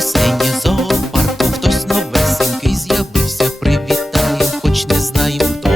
весеннє зоопарку хтось новесенький з'явився, привітає, хоч не знаю хто.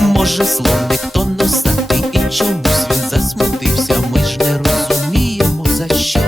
Може, слоник то носатий, і чомусь засмутився. Ми ж не розуміємо за що.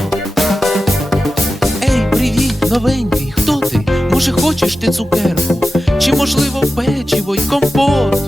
Ей, привіт, новенький, хто ти? Може, хочеш ти цукерку? Чи можливо печиво й компот?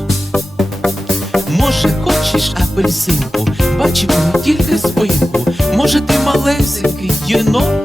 Може, хочеш апельсинку? Бачимо тільки спинку. Може, ти малесенький єнот?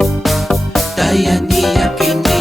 Та я ніякий не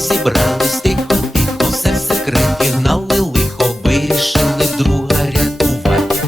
зібрались тихо, тихо, все в секреті гнали лихо, вирішили друга рятувати.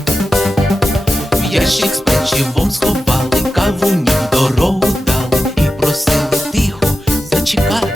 В ящик з печивом сховали, кавунів дорогу дали і просили тихо зачекати.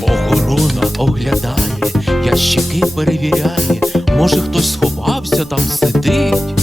Охорона оглядає, ящики перевіряє, може хтось сховався там сидить.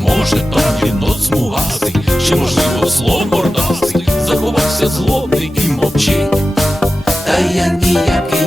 Може, там єнот смугастий, чи можливо зло мордастий, заховався злобний і. Та я ніякий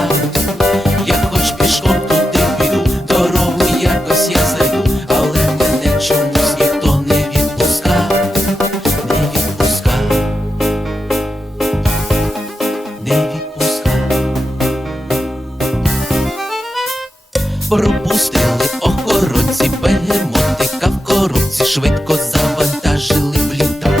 Пропустили охоронці бегемотика в коробці, швидко завантажили в літак.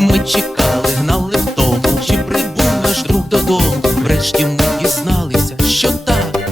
Ми чекали, гнали вдому, чи прибув наш друг додому. Врешті ми дізналися, що так.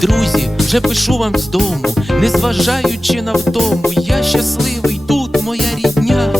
Друзі, вже пишу вам з дому, незважаючи на втому, я щасливий тут, моя рідня.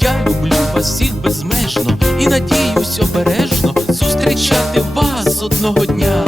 Я люблю вас всіх безмежно і надіюсь обережно зустрічати вас кожного дня,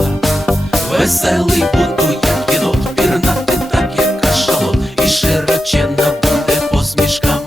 веселий бунтує кінок, пірнати так, як кашалот, і широчена буде посмішка.